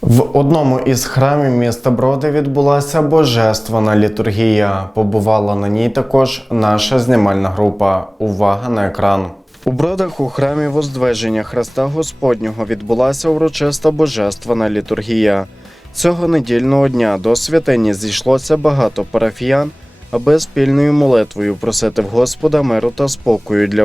В одному із храмів міста Броди відбулася божественна літургія. Побувала на ній також наша знімальна група. Увага на екран. У бродах у храмі Воздвиження Христа Господнього відбулася урочиста божественна літургія. Цього недільного дня до святині зійшлося багато парафіян, аби спільною молитвою просити в Господа миру та спокою для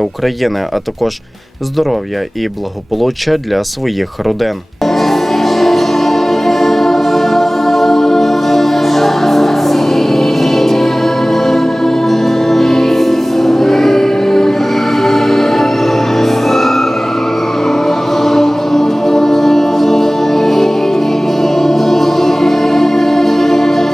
України, а також здоров'я і благополуччя для своїх родин.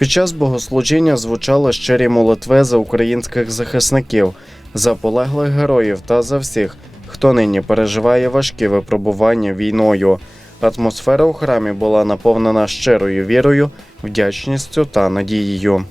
Під час богослужіння звучали щирі молитви за українських захисників, за полеглих героїв та за всіх, хто нині переживає важкі випробування війною. Атмосфера у храмі була наповнена щирою вірою, вдячністю та надією.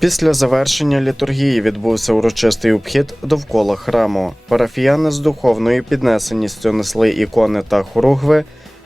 Після завершення літургії відбувся урочистий обхід довкола храму. Парафіяни з духовною піднесеністю несли ікони та хоругви,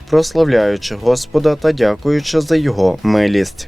прославляючи Господа та дякуючи за його милість.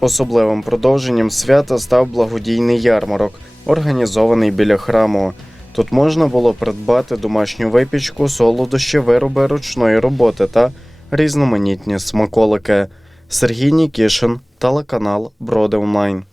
Особливим продовженням свята став благодійний ярмарок, організований біля храму. Тут можна було придбати домашню випічку, солодощі, вироби ручної роботи та різноманітні смаколики. Сергій Нікішин, телеканал Броди Онлайн.